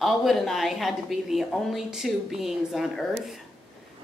Allwood and I had to be the only two beings on Earth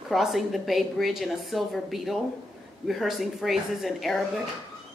crossing the Bay Bridge in a silver beetle, rehearsing phrases in Arabic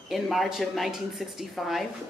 in March of 1965.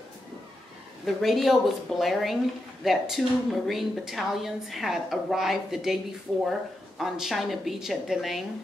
The radio was blaring that two Marine battalions had arrived the day before on China Beach at Da Nang.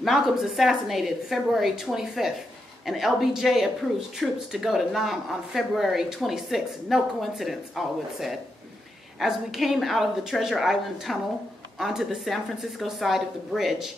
Malcolm's assassinated February 25th, and LBJ approves troops to go to Nam on February 26th. No coincidence, Allwood said. As we came out of the Treasure Island tunnel onto the San Francisco side of the bridge,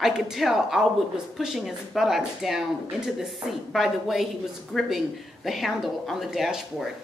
I could tell Allwood was pushing his buttocks down into the seat by the way he was gripping the handle on the dashboard.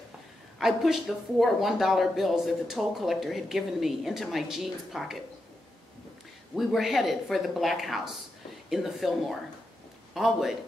I pushed the four $1 bills that the toll collector had given me into my jeans pocket. We were headed for the Black House in the Fillmore. Allwood,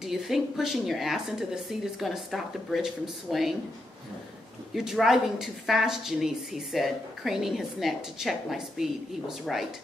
do you think pushing your ass into the seat is going to stop the bridge from swaying? You're driving too fast, Janice, he said, craning his neck to check my speed. He was right.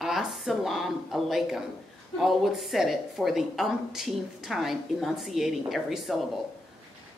Assalamu alaikum. Allwood said it for the umpteenth time, enunciating every syllable.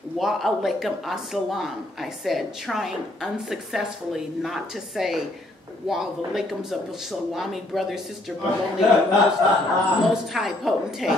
Wa alaikum assalam, I said, trying unsuccessfully not to say while the Lakums of Salami brother, sister, baloney, most, most high potentate.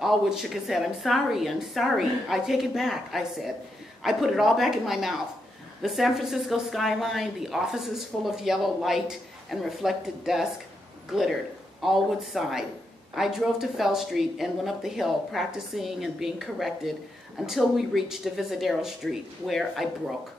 Allwood shook his head. I'm sorry, I'm sorry. I take it back, I said. I put it all back in my mouth. The San Francisco skyline, the offices full of yellow light and reflected dusk, glittered. Allwood sighed. I drove to Fell Street and went up the hill, practicing and being corrected until we reached Divisadero Street, where I broke.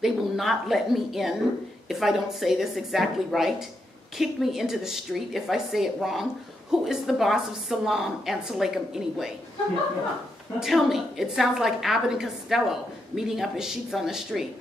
They will not let me in if I don't say this exactly right, kick me into the street if I say it wrong. Who is the boss of Salam and Salaikum anyway? Tell me, it sounds like Abbott and Costello meeting up as sheets on the street.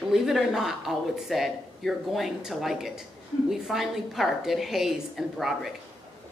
Believe it or not, Allwood said, you're going to like it. We finally parked at Hayes and Broderick.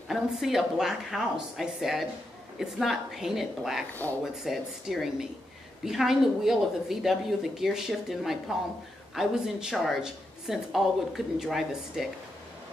I don't see a black house, I said. It's not painted black, Allwood said, steering me. Behind the wheel of the VW, the gear shift in my palm, I was in charge since Allwood couldn't drive a stick.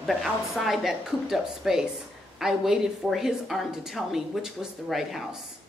But outside that cooped up space, I waited for his arm to tell me which was the right house.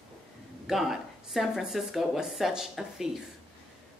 God, San Francisco was such a thief,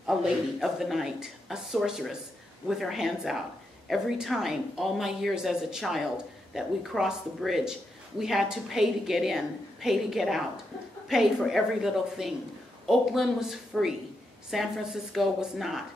a lady of the night, a sorceress with her hands out. Every time, all my years as a child, that we crossed the bridge, we had to pay to get in, pay to get out, pay for every little thing. Oakland was free. San Francisco was not.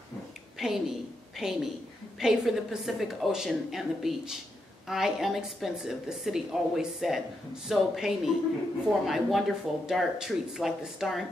Pay me, pay me. Pay for the Pacific Ocean and the beach. I am expensive, the city always said, so pay me for my wonderful dark treats like the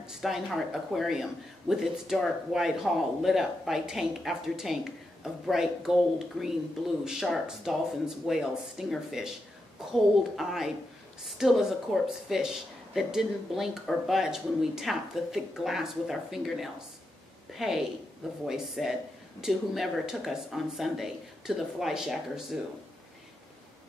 Steinhart Aquarium with its dark wide hall lit up by tank after tank of bright gold, green, blue sharks, dolphins, whales, stingerfish, cold-eyed, still as a corpse fish that didn't blink or budge when we tapped the thick glass with our fingernails. Pay, the voice said, to whomever took us on Sunday to the Fleishhacker Zoo.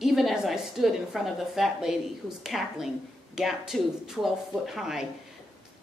Even as I stood in front of the fat lady whose cackling, gap-toothed, 12-foot high,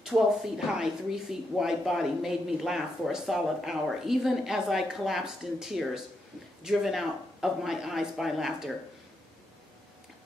12 feet high, 3 feet wide body made me laugh for a solid hour, even as I collapsed in tears, driven out of my eyes by laughter.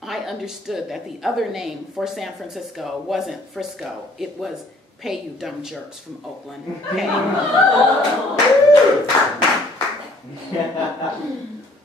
I understood that the other name for San Francisco wasn't Frisco. It was pay you dumb jerks from Oakland. Pay.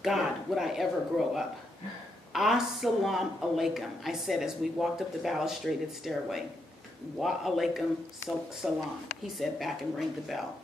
God, would I ever grow up? Assalamu alaikum, I said as we walked up the balustraded stairway. Wa alaikum salam, he said back and rang the bell.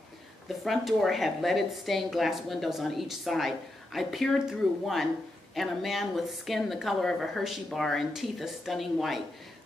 The front door had leaded stained glass windows on each side. I peered through one, and a man with skin the color of a Hershey bar and teeth a stunning white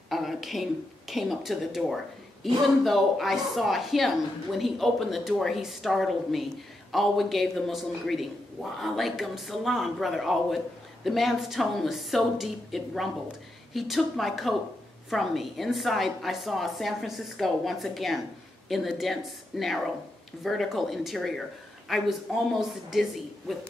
uh, came, came up to the door. Even though I saw him, when he opened the door, he startled me. Allwood gave the Muslim greeting. Wa alaikum salam, Brother Allwood. The man's tone was so deep it rumbled. He took my coat from me. Inside, I saw San Francisco once again in the dense, narrow, vertical interior. I was almost dizzy with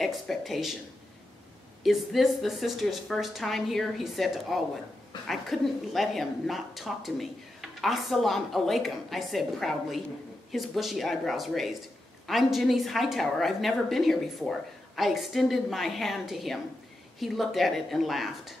expectation. Is this the sister's first time here? He said to Allwood. I couldn't let him not talk to me. Assalamu alaikum, I said proudly, his bushy eyebrows raised. I'm Janice Hightower. I've never been here before. I extended my hand to him. He looked at it and laughed.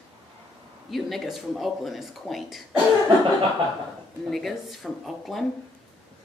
You niggas from Oakland is quaint. niggas from Oakland?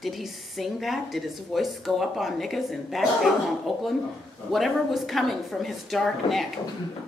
Did he sing that? Did his voice go up on niggas and back down on Oakland? Whatever was coming from his dark neck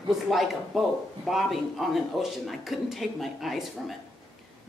was like a boat bobbing on an ocean. I couldn't take my eyes from it.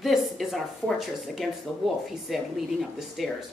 This is our fortress against the wolf, he said, leading up the stairs.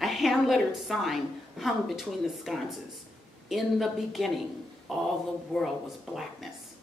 A hand lettered sign hung between the sconces. In the beginning, all the world was blackness.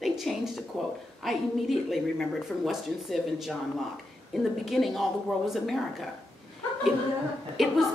They changed the quote. I immediately remembered from Western Civ and John Locke. In the beginning, all the world was America. It, it was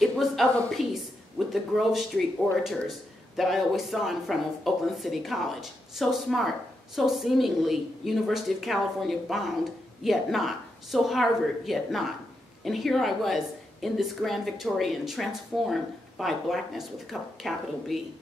it was of a piece with the Grove Street orators that I always saw in front of Oakland City College. So smart, so seemingly University of California bound, yet not. So Harvard, yet not. And here I was in this Grand Victorian, transformed by blackness with a capital B.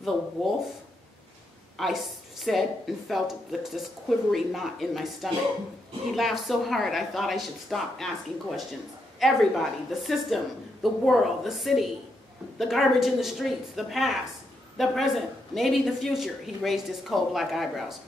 The wolf, I said and felt this quivering knot in my stomach. He laughed so hard I thought I should stop asking questions. Everybody, the system, the world, the city, the garbage in the streets, the past, the present, maybe the future. He raised his coal black eyebrows.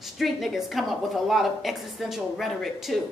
Street niggas come up with a lot of existential rhetoric too.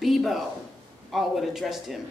Bebo, Allwood addressed him.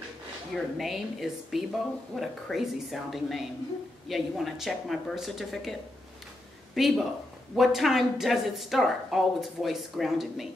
Your name is Bebo? What a crazy sounding name. Yeah, you want to check my birth certificate? Bebo, what time does it start? Allwood's voice grounded me.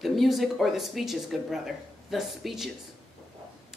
The music or the speeches, good brother? The speeches.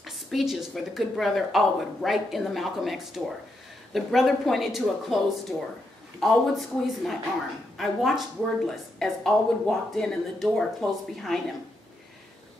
Speeches for the good brother Allwood right in the Malcolm X door. The brother pointed to a closed door. Allwood squeezed my arm. I watched wordless as Allwood walked in and the door closed behind him.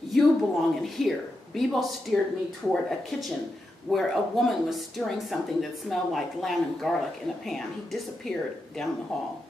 You belong in here. Bebo steered me toward a kitchen where a woman was stirring something that smelled like lamb and garlic in a pan. He disappeared down the hall.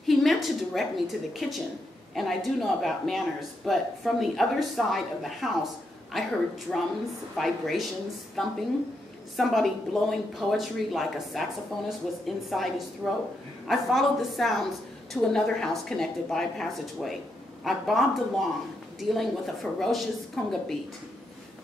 He meant to direct me to the kitchen, and I do know about manners, but from the other side of the house, I heard drums, vibrations, thumping, somebody blowing poetry like a saxophonist was inside his throat. I followed the sounds to another house connected by a passageway. I bobbed along, dealing with a ferocious conga beat.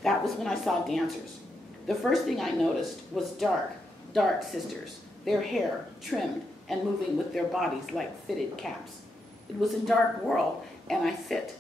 That was when I saw dancers. The first thing I noticed was dark, dark sisters, their hair trimmed and moving with their bodies like fitted caps. It was a dark world, and I fit,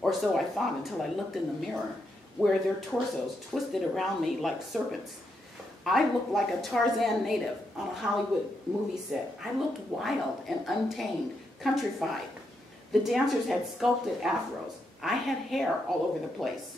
or so I thought until I looked in the mirror, where their torsos twisted around me like serpents. I looked like a Tarzan native on a Hollywood movie set. I looked wild and untamed, countrified. The dancers had sculpted afros. I had hair all over the place.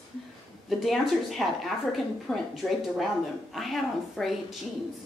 The dancers had African print draped around them. I had on frayed jeans.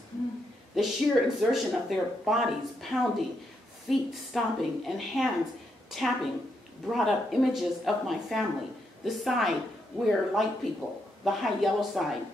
The sheer exertion of their bodies pounding, feet stomping, and hands tapping brought up images of my family. The side where light people, the high yellow side,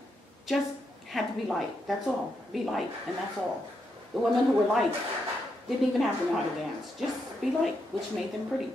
just had to be light. That's all. Be light, and that's all. The women who were light didn't even have to know how to dance. Just be light, which made them pretty.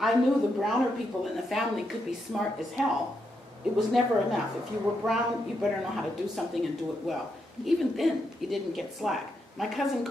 I knew the browner people in the family could be smart as hell, it was never enough. If you were brown, you better know how to do something and do it well. Even then, you didn't get slack. My cousin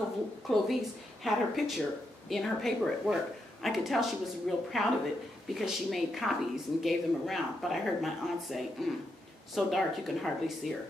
Clovis had her picture in her paper at work. I could tell she was real proud of it because she made copies and gave them around, but I heard my aunt say, mm, so dark you can hardly see her.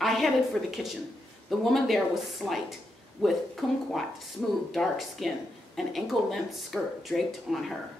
I headed for the kitchen. The woman there was slight, with kumquat, smooth, dark skin, an ankle-length skirt draped on her.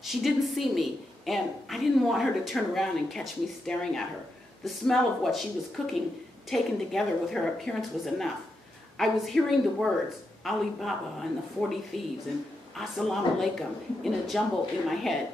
She didn't see me and I didn't want her to turn around and catch me staring at her. The smell of what she was cooking, taken together with her appearance, was enough. I was hearing the words Ali Baba and the 40 Thieves and Assalamu Alaikum in a jumble in my head.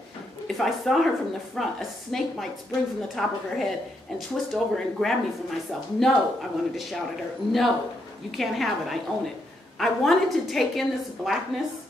If I saw her from the front, a snake might spring from the top of her head and twist over and grab me for myself. No, I wanted to shout at her. No, you can't have it. I own it. I wanted to take in this blackness,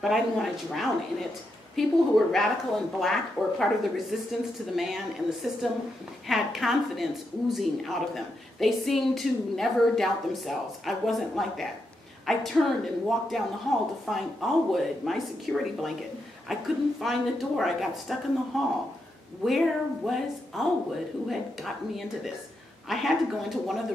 but I didn't want to drown in it. People who were radical and black or part of the resistance to the man and the system had confidence oozing out of them. They seemed to never doubt themselves. I wasn't like that. I turned and walked down the hall to find Allwood, my security blanket. I couldn't find the door. I got stuck in the hall. Where was Allwood who had gotten me into this? I had to go into one of the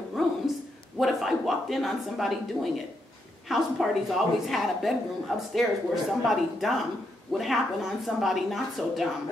rooms. What if I walked in on somebody doing it? House parties always had a bedroom upstairs where somebody dumb would happen on somebody not so dumb.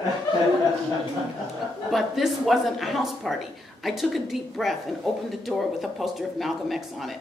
but this wasn't a house party. I took a deep breath and opened the door with a poster of Malcolm X on it.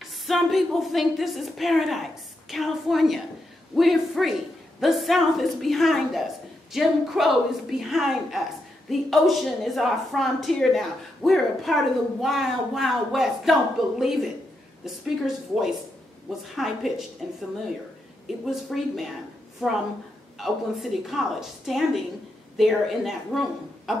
Some people think this is paradise, California. We're free. The South is behind us. Jim Crow is behind us. The ocean is our frontier now. We're a part of the wild, wild west. Don't believe it. The speaker's voice was high pitched and familiar. It was Freedman from Oakland City College standing there in that room, a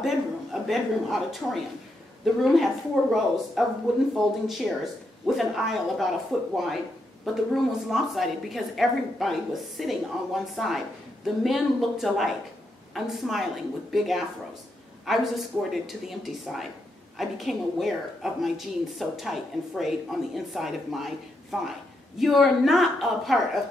bedroom, a bedroom auditorium. The room had four rows of wooden folding chairs with an aisle about a foot wide, but the room was lopsided because everybody was sitting on one side. The men looked alike, unsmiling with big afros. I was escorted to the empty side. I became aware of my jeans so tight and frayed on the inside of my thigh. You're not a part of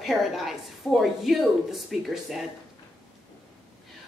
paradise. For you, the speaker said.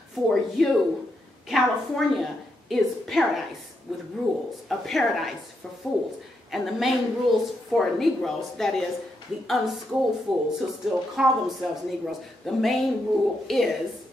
For you, California is paradise with rules, a paradise for fools. And the main rules for Negroes, that is, the unschooled fools who still call themselves Negroes, the main rule is,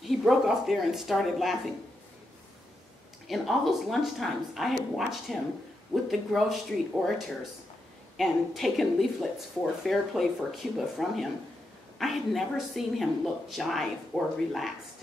he broke off there and started laughing. In all those lunch times, I had watched him with the Grove Street orators and taken leaflets for Fair Play for Cuba from him. I had never seen him look jive or relaxed,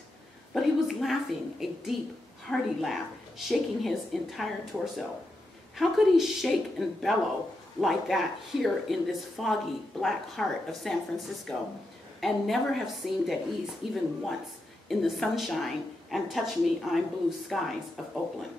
but he was laughing, a deep, hearty laugh, shaking his entire torso. How could he shake and bellow like that here in this foggy black heart of San Francisco and never have seemed at ease even once in the sunshine and touch me on blue skies of Oakland?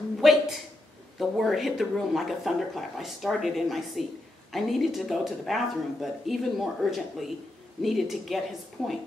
Wait! The word hit the room like a thunderclap. I started in my seat. I needed to go to the bathroom, but even more urgently, needed to get his point.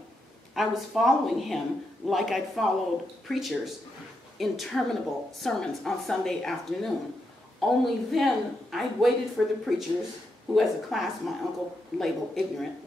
I was following him like I'd followed preachers interminable sermons on Sunday afternoon. Only then I waited for the preachers, who as a class my uncle labeled ignorant,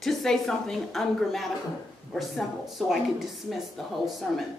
to say something ungrammatical or simple so I could dismiss the whole sermon.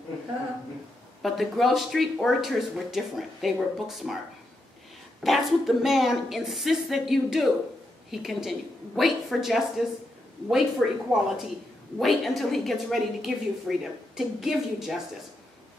But the Grove Street orators were different. They were book smart. That's what the man insists that you do, he continued. Wait for justice, wait for equality, wait until he gets ready to give you freedom, to give you justice,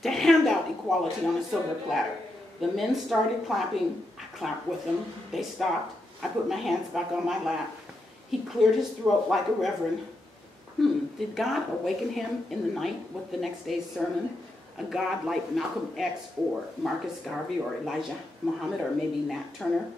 to hand out equality on a silver platter. The men started clapping. I clapped with them. They stopped. I put my hands back on my lap. He cleared his throat like a reverend. Hmm, did God awaken him in the night with the next day's sermon? A God like Malcolm X or Marcus Garvey or Elijah Muhammad or maybe Nat Turner?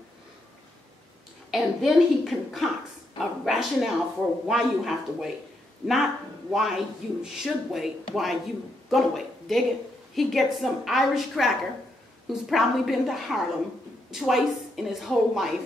And then he concocts a rationale for why you have to wait. Not why you should wait, why you gonna wait. Dig it? He gets some Irish cracker who's probably been to Harlem twice in his whole life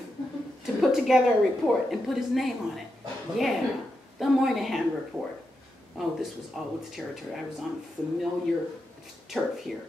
to put together a report and put his name on it. Yeah, the Moynihan report. Oh, this was Allwood's territory. I was on familiar turf here.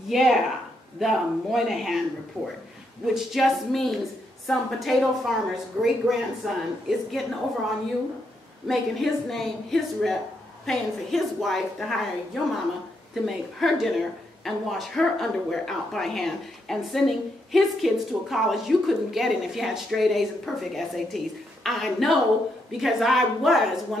Yeah, the Moynihan report, which just means some potato farmer's great grandson is getting over on you, making his name, his rep, paying for his wife to hire your mama to make her dinner and wash her underwear out by hand and sending his kids to a college you couldn't get in if you had straight A's and perfect SATs. I know because I was one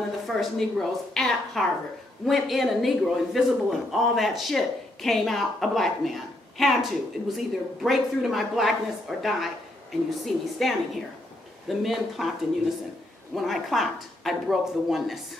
of the first Negroes at Harvard. Went in a Negro, invisible and all that shit, came out a black man. Had to. It was either break through to my blackness or die. And you see me standing here. The men clapped in unison. When I clapped, I broke the oneness.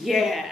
Yeah,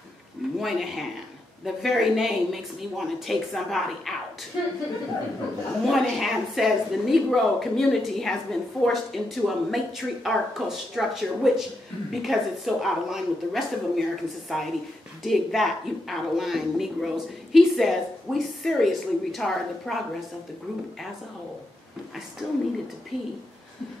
Moynihan. The very name makes me want to take somebody out. Moynihan says the Negro community has been forced into a matriarchal structure, which, because it's so out of line with the rest of American society, dig that, you out of line Negroes. He says we seriously retard the progress of the group as a whole. I still needed to pee,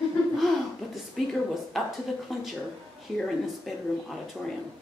but the speaker was up to the clincher here in this bedroom auditorium.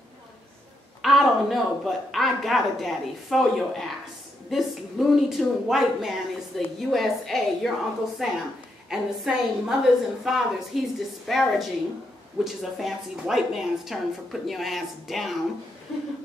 I don't know, but I got a daddy for your ass. This Looney Tune white man is the USA, your Uncle Sam, and the same mothers and fathers he's disparaging, which is a fancy white man's term for putting your ass down,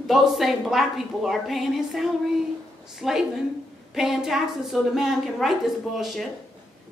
those same black people are paying his salary, slaving, paying taxes so the man can write this bullshit,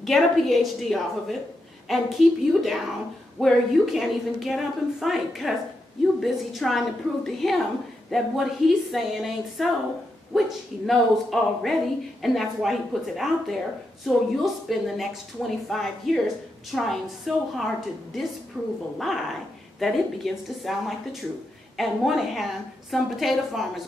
get a PhD off of it, and keep you down where you can't even get up and fight because you busy trying to prove to him that what he's saying ain't so, which he knows already, and that's why he puts it out there. So you'll spend the next 25 years trying so hard to disprove a lie that it begins to sound like the truth. And Moynihan, some potato farmer's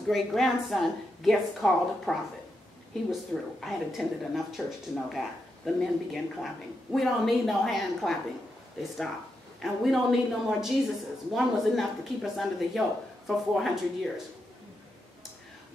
great grandson, gets called a prophet. He was through. I had attended enough church to know that. The men began clapping. We don't need no hand clapping. They stopped. And we don't need no more Jesuses. One was enough to keep us under the yoke for 400 years.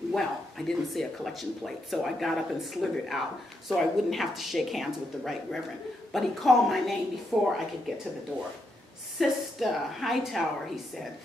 Well, I didn't see a collection plate, so I got up and slithered out so I wouldn't have to shake hands with the right reverend. But he called my name before I could get to the door. Sister Hightower, he said.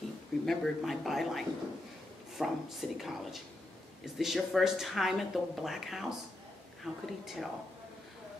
He remembered my byline from City College. Is this your first time at the Black House? How could he tell?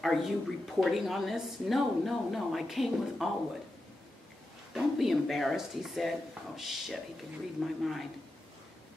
Are you reporting on this? No, no, no, I came with Allwood. Don't be embarrassed, he said. Oh shit, he can read my mind.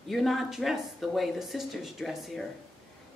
You're not dressed the way the sisters dress here.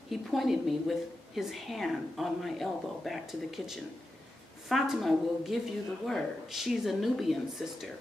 He pointed me with his hand on my elbow back to the kitchen. Fatima will give you the word. She's a Nubian sister.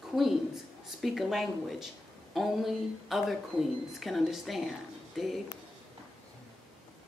Queens speak a language only other queens can understand. Dig?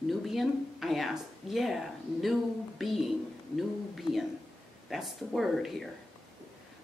Nubian? I asked. Yeah, new being, Nubian. That's the word here.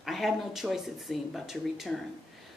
I had no choice, it seemed, but to return.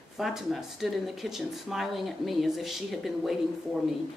Fatima stood in the kitchen smiling at me as if she had been waiting for me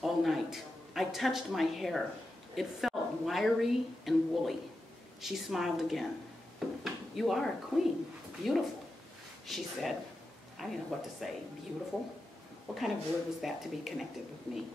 all night. I touched my hair. It felt wiry and woolly. She smiled again. You are a queen. Beautiful, she said. I didn't know what to say. Beautiful? What kind of word was that to be connected with me?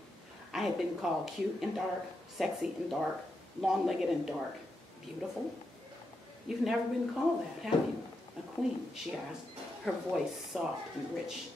I had been called cute and dark, sexy and dark, long-legged and dark. Beautiful? You've never been called that, have you? A queen, she asked her voice soft and rich.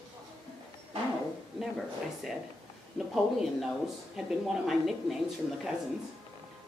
Oh, never, I said. Napoleon Nose had been one of my nicknames from the cousins.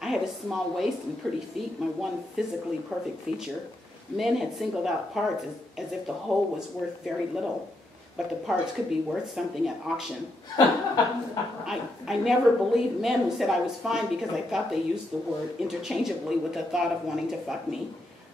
I had a small waist and pretty feet, my one physically perfect feature. Men had singled out parts as, as if the whole was worth very little, but the parts could be worth something at auction. I, I never believed men who said I was fine because I thought they used the word interchangeably with the thought of wanting to fuck me.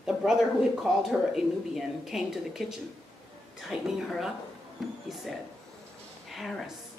The brother who had called her a Nubian came to the kitchen tightening her up, he said, Harris.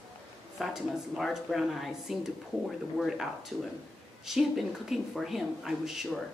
Fatima's large brown eyes seemed to pour the word out to him. She had been cooking for him, I was sure.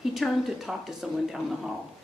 He turned to talk to someone down the hall.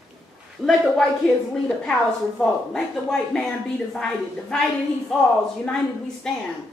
Let the white kids lead a palace revolt. Let the white man be divided. Divided he falls, united we stand.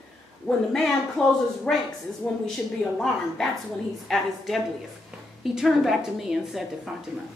When the man closes ranks is when we should be alarmed. That's when he's at his deadliest. He turned back to me and said to Fatima,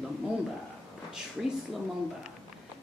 Lumumba, Patrice Lumumba,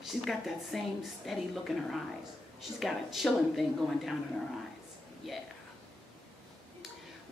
She's got that same steady look in her eyes. She's got a chilling thing going down in her eyes. Yeah.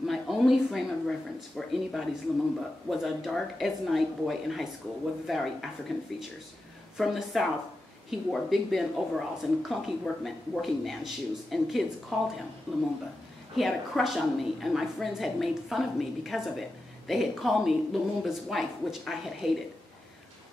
My only frame of reference for anybody's Lumumba was a dark as night boy in high school with very African features. From the South, he wore Big Ben overalls and clunky workman, working man shoes, and kids called him Lumumba. He had a crush on me, and my friends had made fun of me because of it. They had called me Lumumba's wife, which I had hated.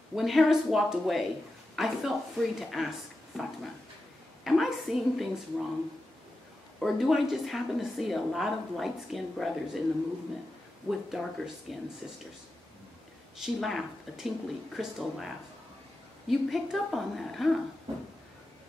When Harris walked away, I felt free to ask Fatima, am I seeing things wrong? Or do I just happen to see a lot of light-skinned brothers in the movement with darker-skinned sisters? She laughed, a tinkly, crystal laugh. You picked up on that, huh?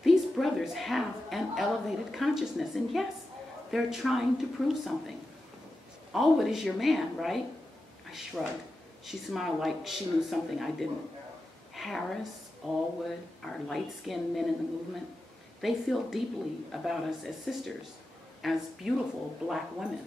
These brothers have an elevated consciousness, and yes, they're trying to prove something. Oh, Allwood is your man, right? I shrugged. She smiled like she knew something I didn't. Harris, Allwood, our light-skinned men in the movement, they feel deeply about us as sisters, as beautiful black women.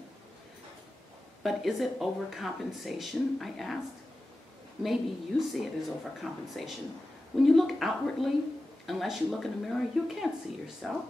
But is it overcompensation, I asked? Maybe you see it as overcompensation. When you look outwardly, unless you look in a mirror, you can't see yourself.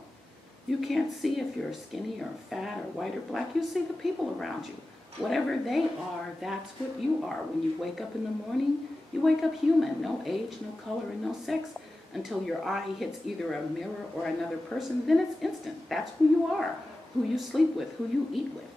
You can't see if you're skinny or fat or white or black. You see the people around you. Whatever they are, that's what you are. When you wake up in the morning, you wake up human, no age, no color, and no sex until your eye hits either a mirror or another person, then it's instant. That's who you are, who you sleep with, who you eat with.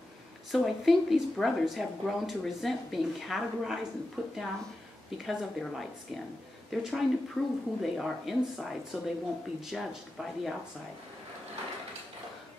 So I think these brothers have grown to resent being categorized and put down because of their light skin. They're trying to prove who they are inside so they won't be judged by the outside.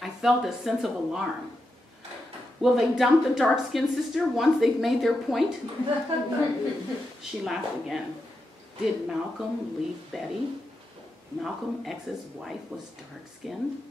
I felt a sense of alarm Will they dump the dark skinned sister once they've made their point? she laughed again. Did Malcolm leave Betty? Malcolm X's wife was dark skinned?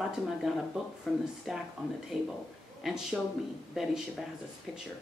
Fatima got a book from the stack on the table and showed me Betty Shabazz's picture.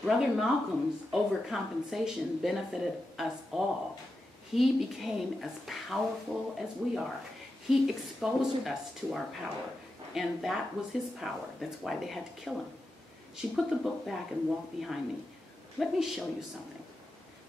Brother Malcolm's overcompensation benefited us all. he became as powerful as we are. He exposed us to our power, and that was his power. That's why they had to kill him. She put the book back and walked behind me. Let me show you something.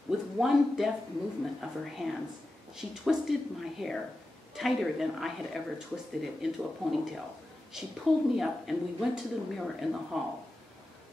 With one deft movement of her hands, she twisted my hair tighter than I had ever twisted it into a ponytail. She pulled me up and we went to the mirror in the hall.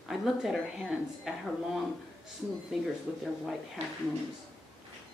I looked at her hands, at her long, smooth fingers with their white half moons.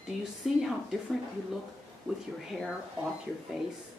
Do you see how different you look with your hair off your face?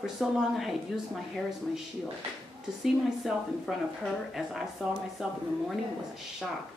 For so long I had used my hair as my shield. To see myself in front of her as I saw myself in the morning was a shock.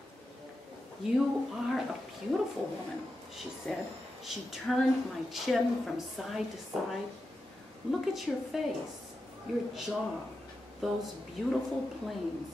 You are a beautiful woman, she said. She turned my chin from side to side. Look at your face, your jaw, those beautiful planes.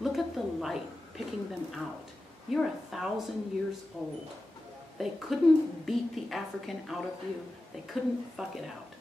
Look at the light picking them out. You're a thousand years old. They couldn't beat the African out of you. They couldn't fuck it out.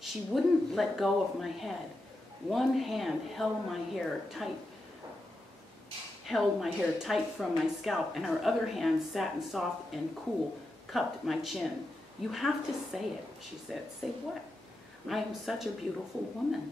She wouldn't let go of my head. One hand held my hair tight, held my hair tight from my scalp, and her other hand, satin soft and cool, cupped my chin. You have to say it, she said. Say what? I am such a beautiful woman.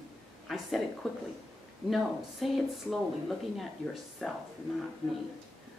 I said it quickly. No, say it slowly, looking at yourself, not me.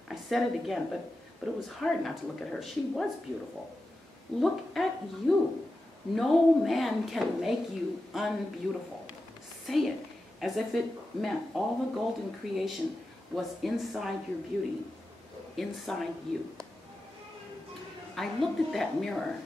I said it again, but but it was hard not to look at her. She was beautiful. Look at you. No man can make you unbeautiful. Say it as if it meant all the golden creation was inside your beauty, inside you. I looked at that mirror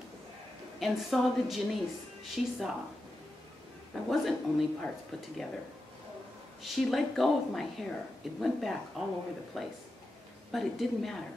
and saw the Janice she saw. I wasn't only parts put together. She let go of my hair. It went back all over the place. But it didn't matter.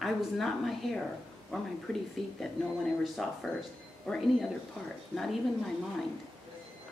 I was not my hair or my pretty feet that no one ever saw first, or any other part, not even my mind.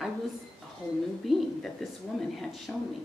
I was a whole new being that this woman had shown me.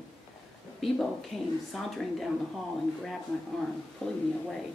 Bebo came sauntering down the hall and grabbed my arm, pulling me away.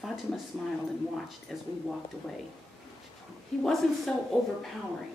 Fatima smiled and watched as we walked away. He wasn't so overpowering.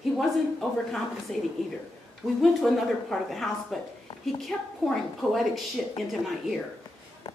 He wasn't overcompensating either. We went to another part of the house, but he kept pouring poetic shit into my ear.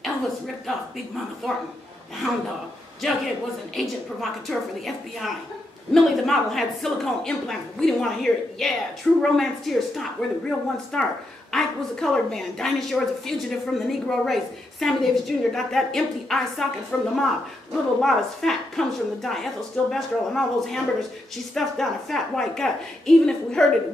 Elvis ripped off Big Mama Thornton, the hound dog. Jughead was an agent provocateur for the FBI. Millie the model had silicone implants, we didn't want to hear it. Yeah, true romance tears stop where the real ones start. Ike was a colored man. Dinah Shore is a fugitive from the Negro race. Sammy Davis Jr. got that empty eye socket from the mob. Little Lotta's fat comes from the diethylstilbestrol and all those hamburgers she stuffed down a fat white gut. Even if we heard it, it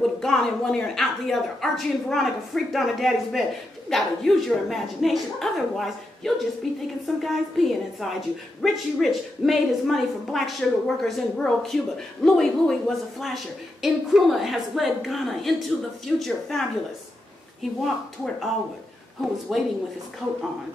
would have gone in one ear and out the other. Archie and Veronica freaked on a daddy's bed. You gotta use your imagination. Otherwise, you'll just be thinking some guy's peeing inside you. Richie Rich made his money from black sugar workers in rural Cuba. Louie Louie was a flasher. Nkrumah has led Ghana into the future fabulous. He walked toward Allwood, who was waiting with his coat on.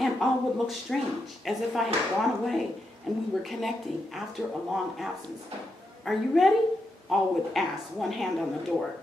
And Allwood looked strange, as if I had gone away and we were connecting after a long absence. Are you ready? Allwood asked, one hand on the door.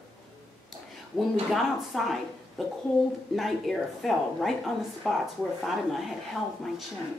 When we got outside, the cold night air fell right on the spots where Fatima had held my chin.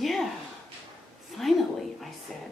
Yeah, finally, I said.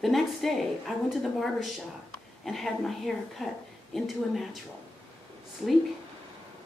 The next day, I went to the barber shop and had my hair cut into a natural. Sleek,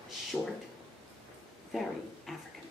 short, very African.